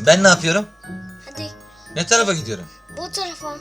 Ben ne yapıyorum? Hadi Ne tarafa gidiyorum? bu tarafa.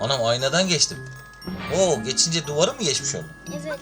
Anam aynadan geçtim. Oo geçince duvarı mı geçmiş oldum? Evet.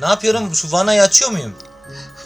Ne yapıyorum? Şu vanayı açıyor muyum?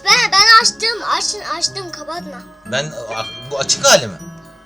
Ben ben açtım. Açtım açtım kapatma. Ben ah, bu açık hali mi?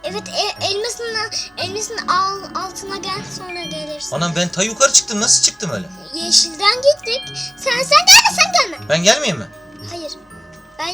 Evet e, elmasının elmasının al, altına gel sonra gelirsin. Anam ben ta yukarı çıktım. Nasıl çıktım öyle? Yeşilden gittik. Sen sen gelme sen gelme. Ben gelmeyeyim mi?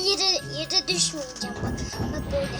Yere yere düşmeyeceğim bak. Bak böyle.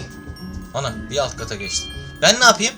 Ana bir alt kata geçtim. Ben ne yapayım?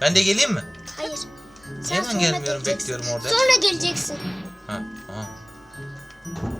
Ben de geleyim mi? Hayır. Hemen sonra gelmiyorum, geleceksin. bekliyorum orada. Sonra geleceksin. Ha, aha.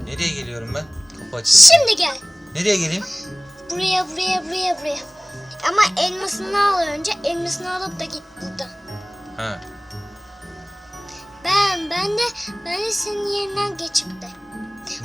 Nereye geliyorum ben? Kapı açıldı. Şimdi gel. Nereye geleyim? Buraya buraya buraya buraya. Ama elmasını al önce. Elmasını alıp da git buradan. Ha. Ben ben de ben de senin yerinden geçip de.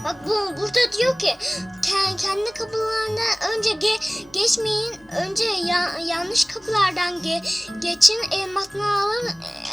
Bak bu burada diyor ki ke- kendi kapılarından önce ge- geçmeyin. Önce ya- yanlış kapılardan ge- geçin. Elmasını alın.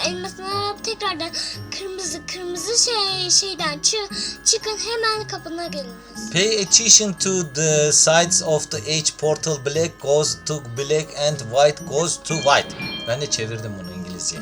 Elmasını alıp tekrardan kırmızı kırmızı şey şeyden çı- çıkın hemen kapına geliniz. Pay attention to the sides of the H portal. Black goes to black and white goes to white. Ben de çevirdim bunu İngilizce.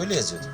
Öyle yazıyordu.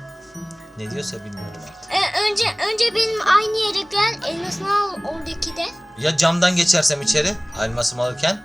Ne diyorsa bilmiyorum artık. Ee, önce önce benim aynı yere gel. Elmasını al oradaki de. Ya camdan geçersem içeri elmasımı alırken?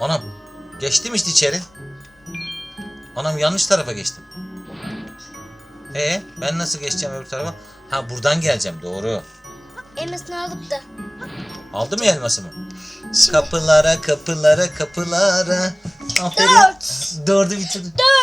Anam geçtim işte içeri. Anam yanlış tarafa geçtim. E ben nasıl geçeceğim öbür tarafa? Ha buradan geleceğim doğru. Elmasını alıp da. Aldı mı elmasımı? Şimdi. Kapılara kapılara kapılara. Aferin. Dört. Dördü bitirdim. Dört.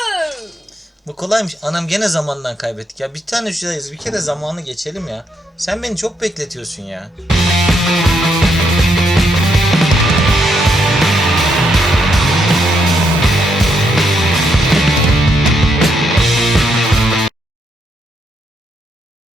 Bu kolaymış. Anam gene zamandan kaybettik ya. Bir tane şuradayız. Bir kere zamanı geçelim ya. Sen beni çok bekletiyorsun ya.